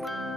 you